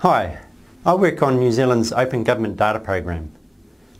Hi, I work on New Zealand's Open Government Data Program.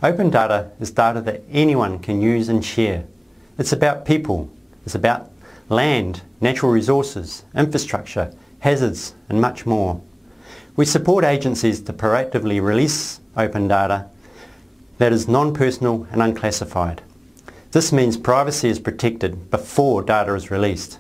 Open data is data that anyone can use and share. It's about people. It's about land, natural resources, infrastructure, hazards and much more. We support agencies to proactively release open data that is non-personal and unclassified. This means privacy is protected before data is released.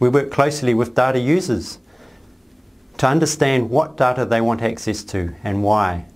We work closely with data users to understand what data they want access to and why.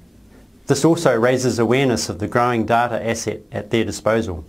This also raises awareness of the growing data asset at their disposal.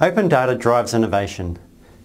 Open data drives innovation.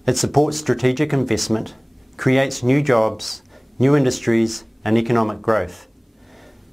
It supports strategic investment, creates new jobs, new industries and economic growth.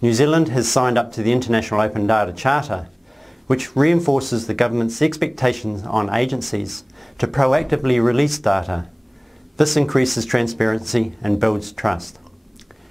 New Zealand has signed up to the International Open Data Charter, which reinforces the government's expectations on agencies to proactively release data. This increases transparency and builds trust.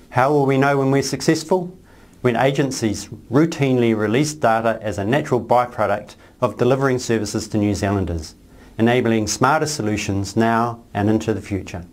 How will we know when we're successful? When agencies routinely release data as a natural byproduct of delivering services to New Zealanders, enabling smarter solutions now and into the future.